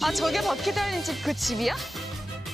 아 저게 바퀴 달린 집 그 집이야?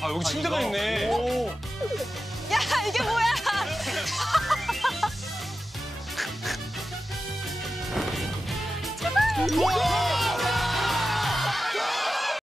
아 여기 침대가 있네. 야 이게 뭐야? 우와!